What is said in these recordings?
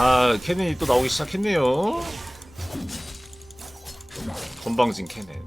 아 캐넨이 또 나오기 시작했네요. 건방진 캐넨.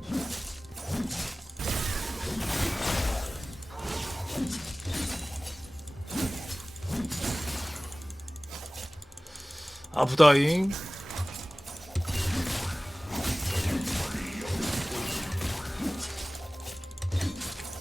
아부다잉.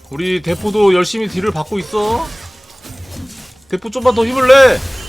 우리 대포도 열심히 딜을 받고 있어. 대포 좀만 더 힘을 내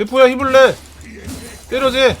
대포야 힘을 내. 때려지.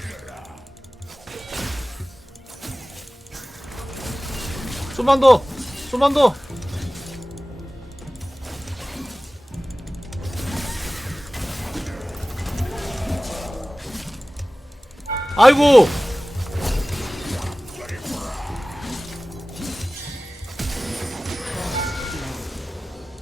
좀만 더 좀만 더. 아이고.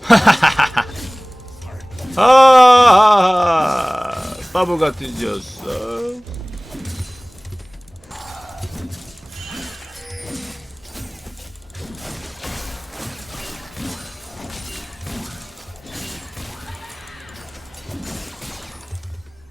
아, 바보 같은 녀석.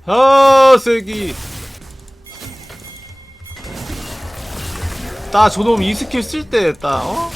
아, 세기. 나 저놈 이 스킬 쓸 때, 딱, 어?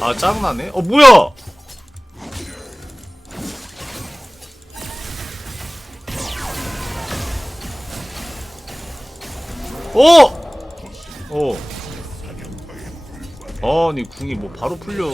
아 짜증나네 어 뭐야 어! 어 아니 궁이 뭐 바로 풀려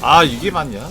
아 이게 맞냐?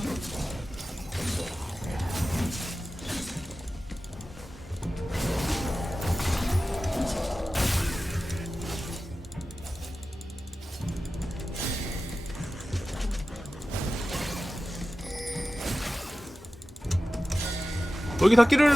여기 닿기를.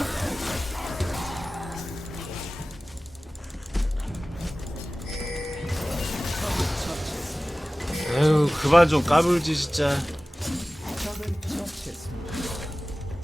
에휴 그만 좀 까불지 진짜.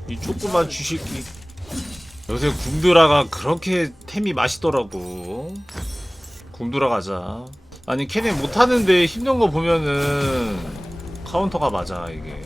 이 조그만 쥐새끼. 요새 굼드라가 그렇게 템이 맛있더라고. 굼드라 가자. 아니 캐넨 못하는데 힘든 거 보면은 카운터가 맞아 이게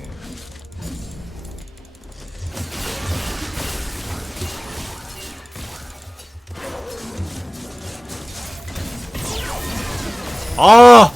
아!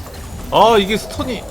아, 이게 스턴이.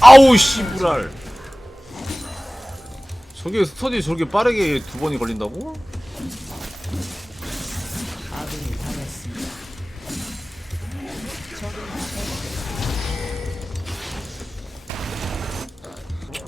아우, 씨부랄. 저게 스턴이 저렇게 빠르게 두 번이 걸린다고?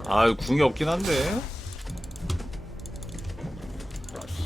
아, 궁이 없긴 한데.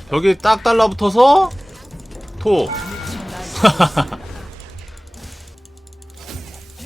벽에 딱 달라붙어서 토.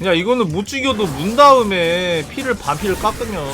야 이거는 못 죽여도 문 다음에 피를 반피를 깎으면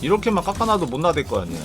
이렇게만 깎아놔도 못 나댈 거 아니야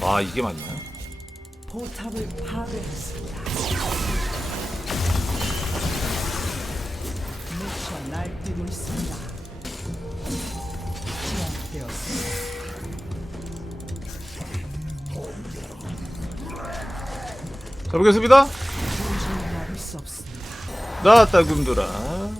와 이게 맞냐 포탑을 파괴했습니다. 날뛰고 있습니다. 제압되었습니다. 수 없습니다. 나왔다 굼돌아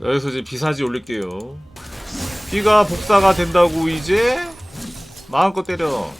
여기서 이제 비사지 올릴게요 피가 복사가 된다고 이제 마음껏 때려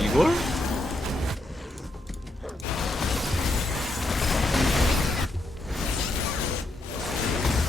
이걸?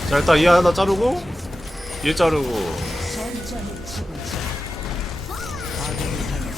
자 일단 얘 하나 자르고 얘 자르고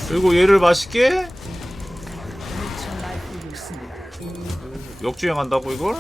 그리고 얘를 맛있게. 역주행한다고 이걸?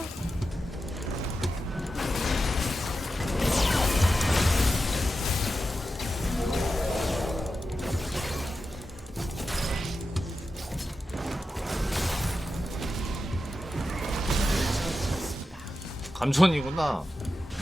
감천이구나.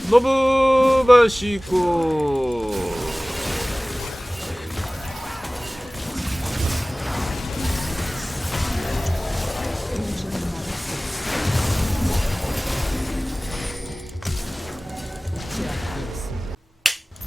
너무 맛있고.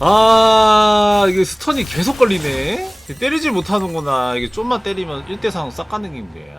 아 이게 스턴이 계속 걸리네. 때리질 못하는구나. 이게 좀만 때리면 1대3 싹 가는 긴데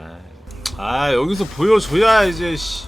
아 여기서 보여줘야 이제 씨.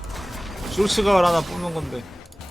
쇼츠각을 하나 뽑는 건데.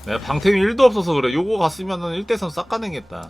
내가 방템이 1도 없어서 그래. 요거 갔으면은 1대3 싹 가능했다.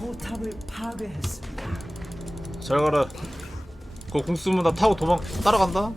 포탑을 파괴했습니다. 잘 가라. 그거 공 쓰면 나 타고 도망 따라간다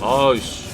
아이씨.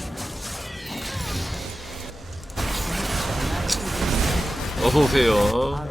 어서오세요.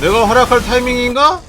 내가 활약할 타이밍인가?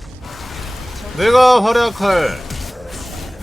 내가 활약할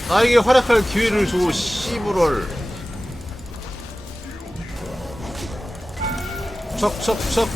나에게 활약할 기회를 줘 씨부럴. 척척척.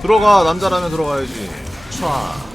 들어가 남자라면 들어가야지. 촤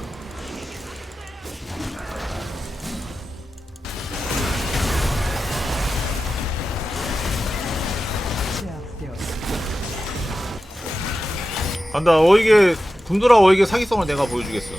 간다. 어이게 굶돌아 어이게 사기성을 내가 보여주겠어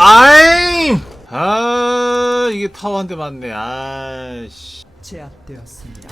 아잉 아 이게 타워 한 대 맞네 아씨 제압되었습니다.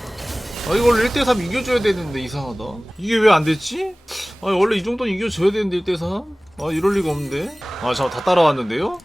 아 이걸 1대3 이겨줘야 되는데 이상하다 이게 왜 안 됐지? 아 원래 이 정도는 이겨줘야 되는데 1대3 아 이럴 리가 없는데 아 잠깐 다 따라왔는데요?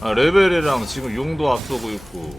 아 레벨이랑 지금 용도 앞서고 있고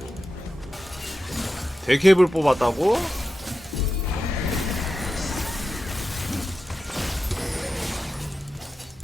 데캡을 뽑았다고?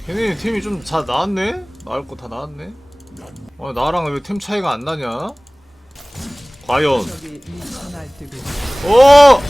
걔네 팀이 좀다 나왔네? 나을 거 다 나왔네? 아 나랑 왜 템 차이가 안 나냐? 과연. 오!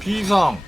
비상.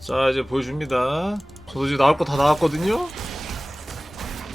자, 이제 보여줍니다. 저도 이제 나올 거 다 나왔거든요?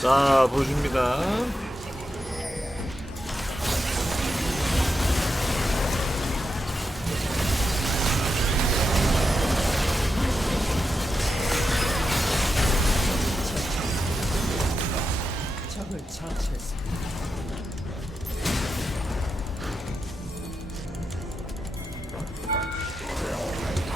자, 보여줍니다.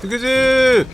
뜨개지!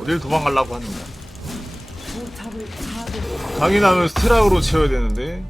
어딜 도망가려고 하는가? 포탑을 파괴. 강인하면 스테락으로 채워야 되는데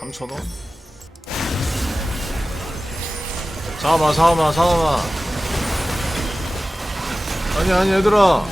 3,000원? 잠깐만 잠깐만 잠깐만 아니 아니 얘들아.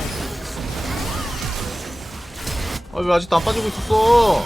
아왜 아직도 안 빠지고 있었어?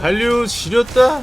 갈류 지렸다?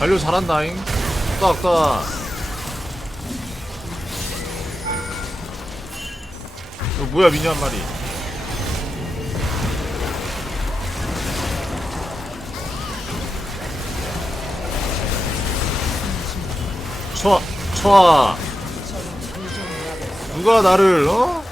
갈류 잘한다잉 딱딱 이거 뭐야 미녀 한 마리 촤, 촤. 누가 나를, 어?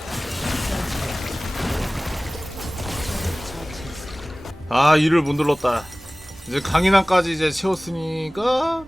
아, 이를 못 눌렀다. 이제 강인함까지 이제 채웠으니까.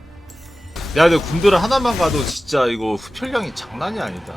야, 근데 군대를 하나만 가도 진짜 이거 흡혈량이 장난이 아니다.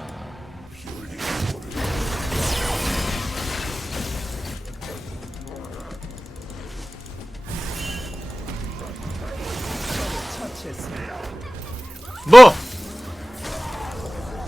뭐?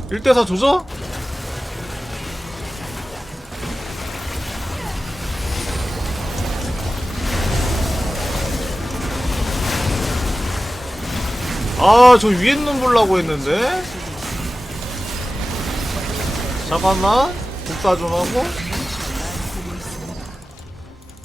1대4 조져? 아, 저 위에 놈 보려고 했는데? 잠깐만. 복사 좀 하고.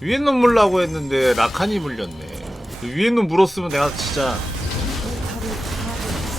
위에 놈 물라고 했는데 라칸이 물렸네 위에 놈 물었으면 내가 진짜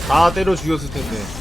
다 때려 죽였을 텐데